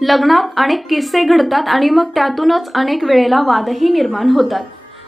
लग्नात अनेक किस्से घडतात आणि मग त्यातूनच अनेक वेळेला वादही निर्माण होतात.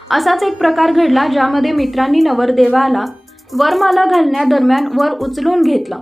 असाच एक प्रकार घडला ज्यामध्ये मित्रांनी नवरदेवाला वरमाला घालण्यादरम्यान वर उचलून घेतलं.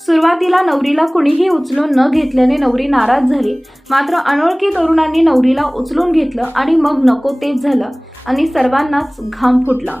सुरुवातीला नवरीला कुणीही उचलून न घेतल्याने नवरी नाराज झाली. मात्र अनोळखी तरुणांनी नवरीला उचलून घेतलं आणि मग नको तेच झालं आणि सर्वांनाच घाम फुटला.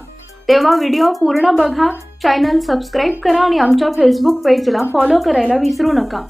तेव्हा व्हिडिओ पूर्ण बघा चॅनल सबस्क्राईब करा आणि आमच्या फेसबुक पेजला फॉलो करायला विसरू नका.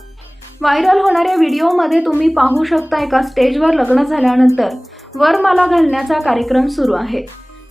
व्हायरल होणाऱ्या व्हिडिओमध्ये तुम्ही पाहू शकता एका स्टेजवर लग्न झाल्यानंतर वरमाला घालण्याचा कार्यक्रम सुरू आहे.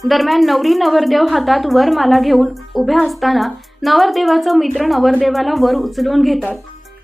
दरम्यान नवरी नवरदेव हातात वरमाला घेऊन उभ्या असताना नवरदेवाचं मित्र नवरदेवाला वर उचलून घेतात.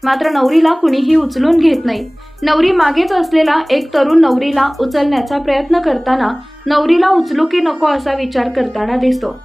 मात्र नवरीला कुणीही उचलून घेत नाही. नवरी मागेच असलेला एक तरुण नवरीला उचलण्याचा प्रयत्न करताना नवरीला उचलू की नको असा विचार करताना दिसतो.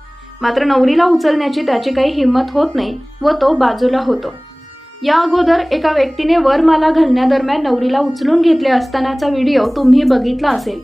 मात्र नवरीला उचलण्याची त्याची काही हिंमत होत नाही व तो बाजूला होतो. या अगोदर एका व्यक्तीने वरमाला घालण्यादरम्यान नवरीला उचलून घेतले असतानाचा व्हिडिओ तुम्ही बघितला असेल.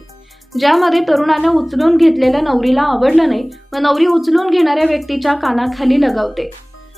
ज्यामध्ये तरुणाने उचलून घेतलेल्या नवरीला आवडलं नाही व नवरी उचलून घेणाऱ्या व्यक्तीच्या कानाखाली लगावते.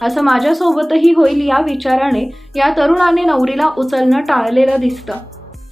असं माझ्यासोबतही होईल या विचाराने या तरुणाने नवरीला उचलणं टाळलेलं दिसतं.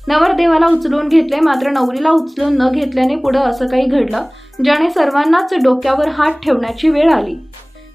नवरदेवाला उचलून घेतले मात्र नवरीला उचलून न घेतल्याने पुढं असं काही घडलं ज्याने सर्वांनाच डोक्यावर हात ठेवण्याची वेळ आली.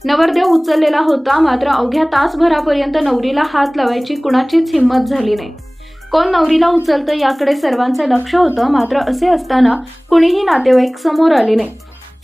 नवरदेव उचललेला होता मात्र अवघ्या तासभरापर्यंत नवरीला हात लावायची कुणाचीच हिंमत झाली नाही. कोण नवरीला उचलतं याकडे सर्वांचं लक्ष होतं मात्र असे असताना कुणीही नातेवाईक समोर आले नाही.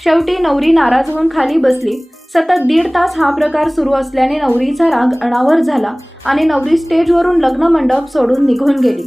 शेवटी नवरी नाराज होऊन खाली बसली. सतत दीड तास हा प्रकार सुरू असल्याने नवरीचा राग अनावर झाला आणि नवरी स्टेजवरून लग्न मंडप सोडून निघून गेली.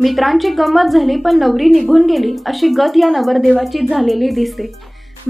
मित्रांची गंमत झाली पण नवरी निघून गेली अशी गत या नवरदेवाची झालेली दिसते.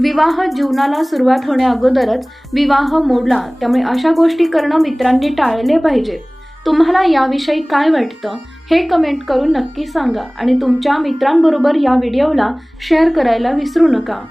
विवाह जीवनाला सुरुवात होण्याअगोदरच विवाह मोडला. त्यामुळे अशा गोष्टी करणं मित्रांनी टाळले पाहिजेत तुम्हाला याविषयी काय वाटतं? हे कमेंट करून नक्की सांगा. आणि तुमच्या मित्रांबरोबर या व्हिडिओला शेअर करायला विसरू नका.